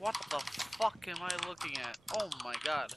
What the fuck am I looking at? Oh my god.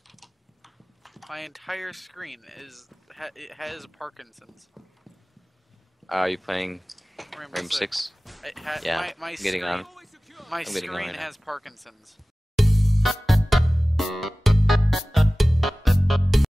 My entire screen is ha it has Parkinson's. Uh, are you playing Rainbow Rainbow Six? It Yeah, my, my I'm getting screen, on. My I'm screen on screen right has Parkinson's.